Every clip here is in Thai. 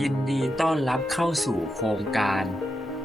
ยินดีต้อนรับเข้าสู่โครงการ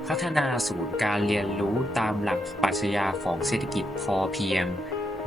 พัฒนาศูนย์การเรียนรู้ตามหลักปรัชญาของเศรษฐกิจพอเพียง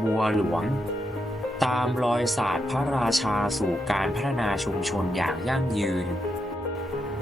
บัวหลวง ตามรอยศาสตร์พระราชาสู่การพัฒนาชุมชนอย่างยั่งยืน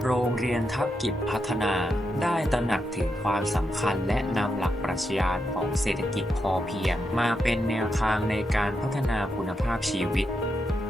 โรงเรียนทับกิจพัฒนาได้ตระหนักถึงความสำคัญและนำหลักปรัชญาของเศรษฐกิจพอเพียง มาเป็นแนวทางในการพัฒนาคุณภาพชีวิต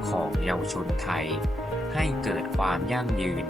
ของเยาวชนไทย ให้เกิดความยั่งยืน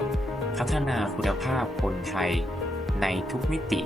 พัฒนาคุณภาพคนไทยในทุกมิติ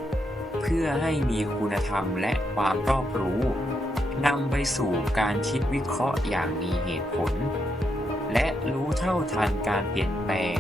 เพื่อให้มีคุณธรรมและความรอบรู้นำไปสู่การคิดวิเคราะห์อย่างมีเหตุผล และรู้เท่าทันการเปลี่ยนแปลง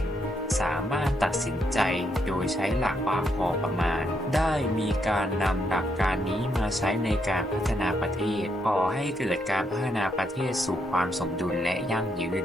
สามารถตัดสินใจโดยใช้หลักความพอประมาณ ได้มีการนำหลักการนี้มาใช้ในการพัฒนาประเทศก่อให้เกิดการพัฒนาประเทศสู่ความสมดุลและยั่งยืน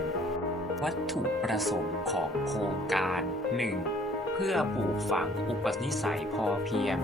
วัตถุประสงค์ของโครงการ 1. เพื่อปลูกฝังอุปนิสัยพอเพียง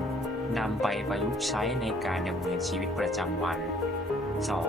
นำไปประยุกต์ใช้ในการดำเนินชีวิตประจำวัน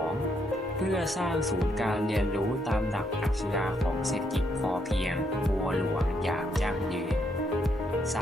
2. เพื่อสร้างศูนย์การเรียนรู้ตามหลักปรัชญาของเศรษฐกิจพอเพียงบัวหลวงอย่างยั่งยืน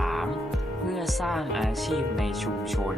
3. เพื่อสร้างอาชีพในชุมชน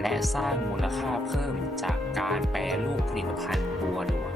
และสร้างมูลค่าเพิ่มจากการแปรรูปผลิตภัณฑ์บัวหลวง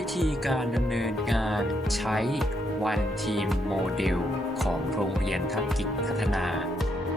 วิธีการดำเนินงานใช้ One Team Model ของโรงเรียนทับกิจพัฒนา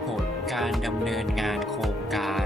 ผลการดำเนินงานโครงการ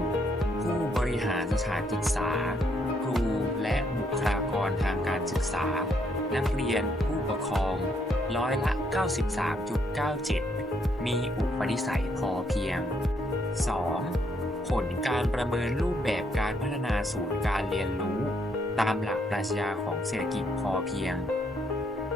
1. ผู้บริหารสถานศึกษา ครูและบุคลากรทางการศึกษา นักเรียนผู้ปกครองร้อยละ 93.97 มีอุปนิสัยพอเพียง 2. ผลการประเมินรูปแบบการพัฒนาศูนย์การเรียนรู้ ตามหลักปรัชญาของเศรษฐกิจพอเพียง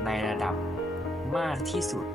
ในระดับมากที่สุด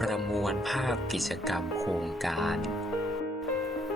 ประมวลภาพกิจกรรมโครงการ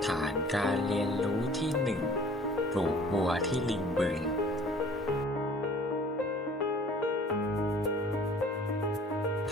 ฐานการเรียนรู้ที่ 1 ปลูกบัวที่ลิงบึง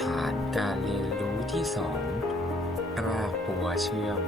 ฐานการเรียนรู้ที่ 2 รากบัวเชื่อม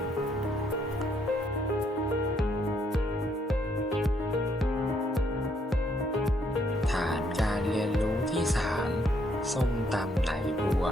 ส้มตำไหลบัว